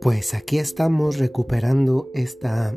Pues aquí estamos recuperando esta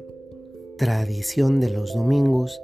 tradición de los domingos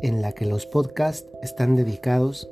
en la que los podcasts están dedicados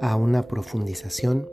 a una profundización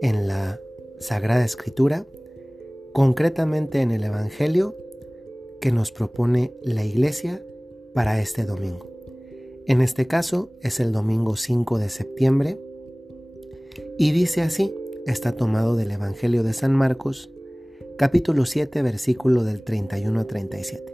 en la Sagrada Escritura, concretamente en el Evangelio que nos propone la Iglesia para este domingo. En este caso es el domingo 5 de septiembre y dice así, está tomado del Evangelio de San Marcos, capítulo 7, versículo del 31 a 37.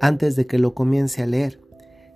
Antes de que lo comience a leer,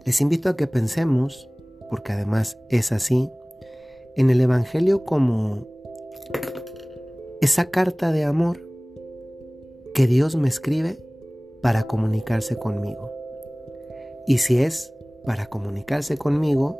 les invito a que pensemos, porque además es así, en el Evangelio como esa carta de amor que Dios me escribe para comunicarse conmigo. Y si es para comunicarse conmigo,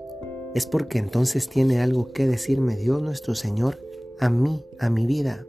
es porque entonces tiene algo que decirme Dios nuestro Señor a mí, a mi vida.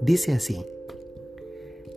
Dice así,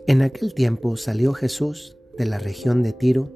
en aquel tiempo salió Jesús de la región de Tiro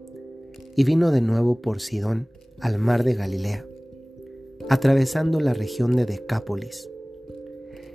y vino de nuevo por Sidón al mar de Galilea, atravesando la región de Decápolis.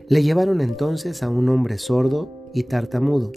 Le llevaron entonces a un hombre sordo y tartamudo,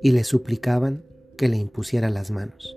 y le suplicaban que le impusiera las manos.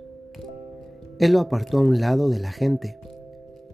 Él lo apartó a un lado de la gente,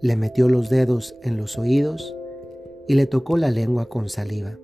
le metió los dedos en los oídos y le tocó la lengua con saliva.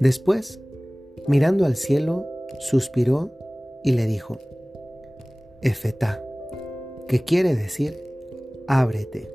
Después Mirando al cielo, suspiró y le dijo, Efetá, que quiere decir, ábrete.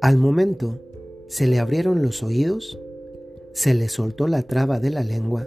Al momento se le abrieron los oídos, se le soltó la traba de la lengua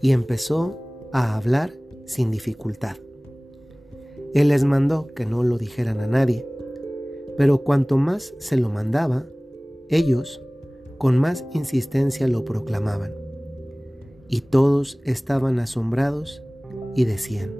y empezó a hablar sin dificultad. Él les mandó que no lo dijeran a nadie, pero cuanto más se lo mandaba, ellos con más insistencia lo proclamaban y todos estaban asombrados y decían,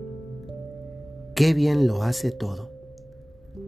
qué bien lo hace todo.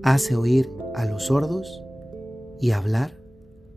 Hace oír a los sordos y hablar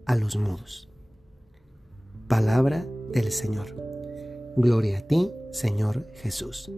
a los mudos. Palabra del Señor. Gloria a ti, Señor Jesús.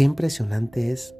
Qué impresionante es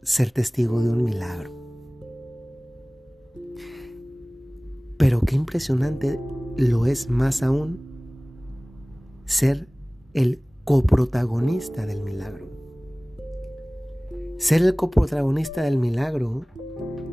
ser testigo de un milagro. Pero qué impresionante lo es más aún ser el coprotagonista del milagro. Ser el coprotagonista del milagro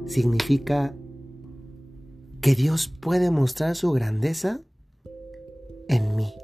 significa que Dios puede mostrar su grandeza en mí.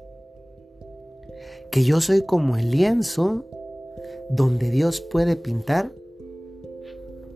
Que yo soy como el lienzo donde Dios puede pintar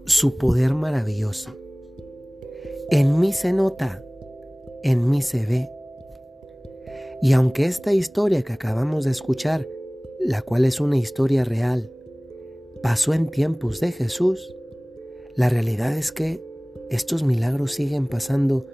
su poder maravilloso. En mí se nota en mí se ve. Y aunque esta historia que acabamos de escuchar, la cual es una historia real, pasó en tiempos de Jesús, la realidad es que estos milagros siguen pasando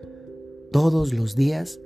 todos los días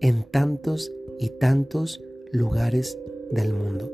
en tantos y tantos lugares del mundo.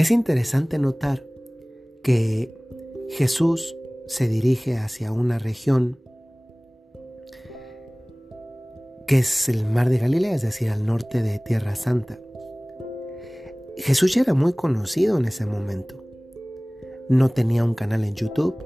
Es interesante notar que Jesús se dirige hacia una región que es el mar de Galilea, es decir, al norte de Tierra Santa. Jesús ya era muy conocido en ese momento. No tenía un canal en YouTube,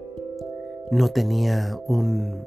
no tenía un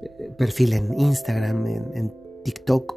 eh, perfil en Instagram, en, TikTok,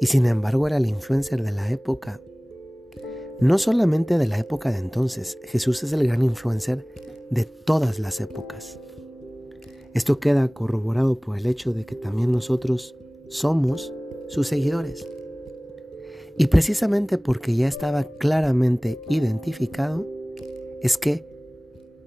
y sin embargo era el influencer de la época. No solamente de la época de entonces, Jesús es el gran influencer de todas las épocas. Esto queda corroborado por el hecho de que también nosotros somos sus seguidores. Y precisamente porque ya estaba claramente identificado, es que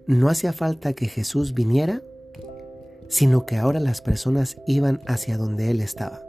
no hacía falta que Jesús viniera, sino que ahora las personas iban hacia donde Él estaba.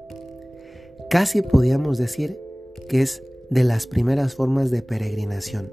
Casi podíamos decir que es de las primeras formas de peregrinación.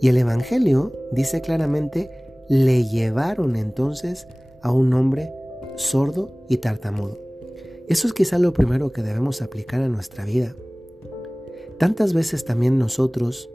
Y el Evangelio dice claramente, le llevaron entonces a un hombre sordo y tartamudo. Eso es quizá lo primero que debemos aplicar a nuestra vida. Tantas veces también nosotros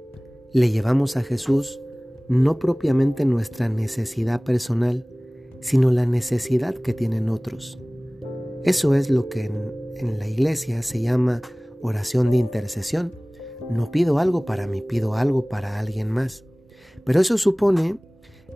le llevamos a Jesús no propiamente nuestra necesidad personal, sino la necesidad que tienen otros. Eso es lo que en, en, la iglesia se llama oración de intercesión. No pido algo para mí, pido algo para alguien más. Pero eso supone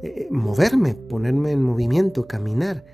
eh, moverme, ponerme en movimiento, caminar,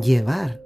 llevar,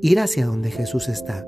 ir hacia donde Jesús está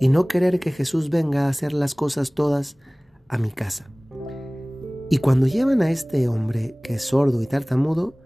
y no querer que Jesús venga a hacer las cosas todas a mi casa. Y cuando llevan a este hombre que es sordo y tartamudo,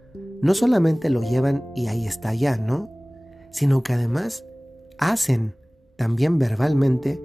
no solamente lo llevan y ahí está ya, ¿no? Sino que además hacen también verbalmente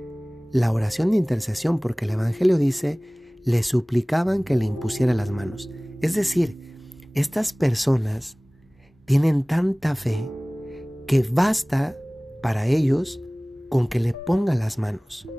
la oración de intercesión, porque el Evangelio dice, le suplicaban que le impusiera las manos. Es decir, estas personas tienen tanta fe que basta para ellos con que le ponga las manos.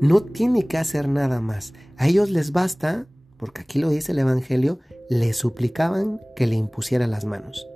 No tiene que hacer nada más. A ellos les basta, porque aquí lo dice el Evangelio, le suplicaban que le impusiera las manos.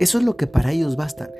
Eso es lo que para ellos basta.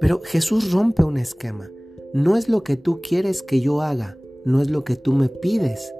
Pero Jesús rompe un esquema. No es lo que tú quieres que yo haga, no es lo que tú me pides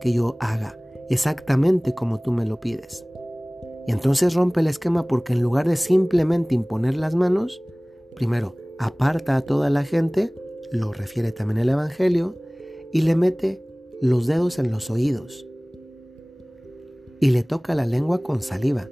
que yo haga, exactamente como tú me lo pides. Y entonces rompe el esquema porque en lugar de simplemente imponer las manos, primero aparta a toda la gente, lo refiere también el Evangelio, y le mete los dedos en los oídos y le toca la lengua con saliva.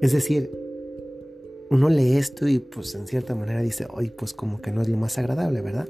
Es decir, uno lee esto y pues en cierta manera dice, hoy pues como que no es lo más agradable, ¿verdad?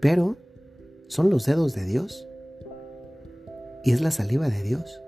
Pero son los dedos de Dios y es la saliva de Dios.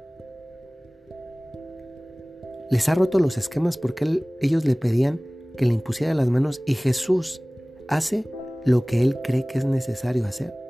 Les ha roto los esquemas porque ellos le pedían que le impusiera las manos y Jesús hace lo que él cree que es necesario hacer.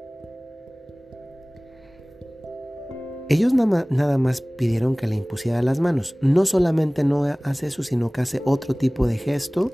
Ellos nada más pidieron que le impusiera las manos. No solamente no hace eso, sino que hace otro tipo de gesto,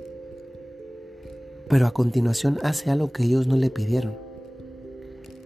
pero a continuación hace algo que ellos no le pidieron.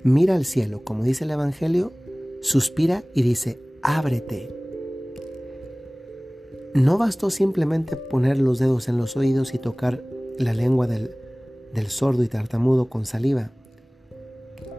Mira al cielo, como dice el Evangelio, suspira y dice, ábrete. No bastó simplemente poner los dedos en los oídos y tocar la lengua del, del sordo y tartamudo con saliva.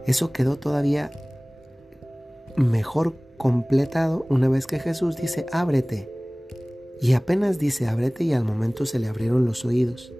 Eso quedó todavía mejor completado una vez que Jesús dice, ábrete. Y apenas dice, ábrete y al momento se le abrieron los oídos,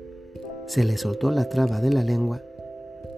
se le soltó la traba de la lengua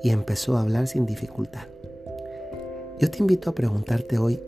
y empezó a hablar sin dificultad. Yo te invito a preguntarte hoy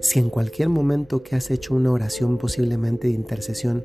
si en cualquier momento que has hecho una oración posiblemente de intercesión,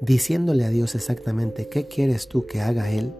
diciéndole a Dios exactamente qué quieres tú que haga Él,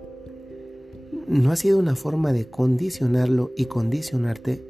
no ha sido una forma de condicionarlo y condicionarte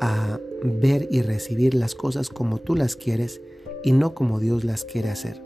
a ver y recibir las cosas como tú las quieres y no como Dios las quiere hacer.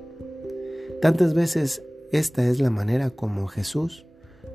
Tantas veces esta es la manera como Jesús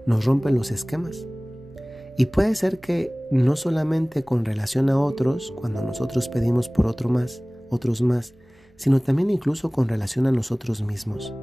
nos rompe los esquemas. Y puede ser que no solamente con relación a otros, cuando nosotros pedimos por otro más, otros más, sino también incluso con relación a nosotros mismos.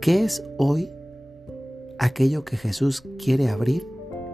¿Qué es hoy aquello que Jesús quiere abrir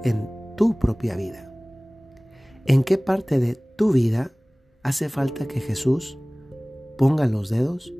en tu propia vida? ¿En qué parte de tu vida hace falta que Jesús ponga los dedos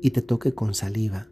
y te toque con saliva?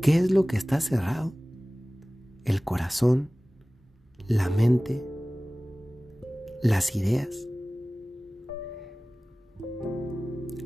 ¿Qué es lo que está cerrado? El corazón, la mente, las ideas.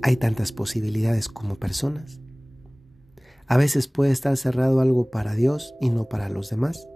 Hay tantas posibilidades como personas. A veces puede estar cerrado algo para Dios y no para los demás.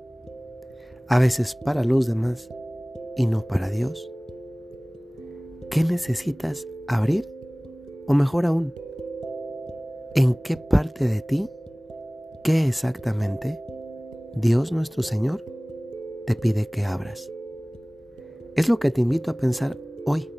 A veces para los demás y no para Dios? ¿Qué necesitas abrir? O mejor aún, ¿en qué parte de ti, qué exactamente Dios nuestro Señor te pide que abras? Es lo que te invito a pensar hoy,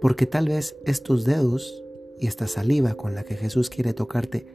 porque tal vez estos dedos y esta saliva con la que Jesús quiere tocarte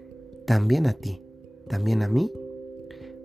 también a ti, también a mí,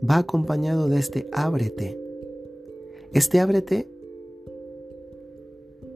va acompañado de este ábrete este ábrete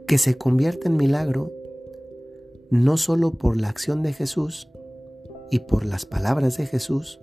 que se convierte en milagro no solo por la acción de Jesús y por las palabras de Jesús,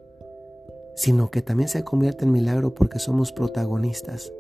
sino que también se convierte en milagro porque somos protagonistas,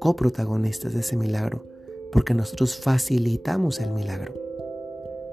coprotagonistas de ese milagro, porque nosotros facilitamos el milagro.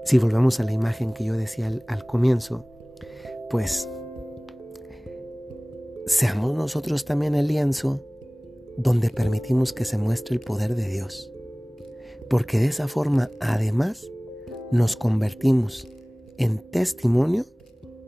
Si volvemos a la imagen que yo decía al, al comienzo, pues seamos nosotros también el lienzo donde permitimos que se muestre el poder de Dios. Porque de esa forma, además, nos convertimos en testimonio,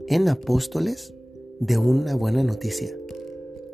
en apóstoles de una buena noticia.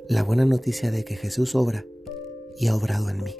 La buena noticia de que Jesús obra y ha obrado en mí.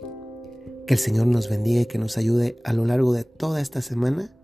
Que el Señor nos bendiga y que nos ayude a lo largo de toda esta semana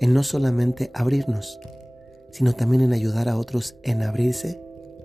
en no solamente abrirnos, sino también en ayudar a otros en abrirse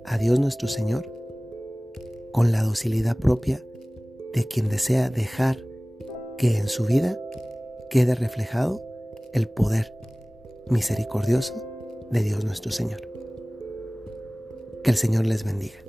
a Dios nuestro Señor con la docilidad propia de quien desea dejar que en su vida quede reflejado el poder misericordioso de Dios nuestro Señor. Que el Señor les bendiga.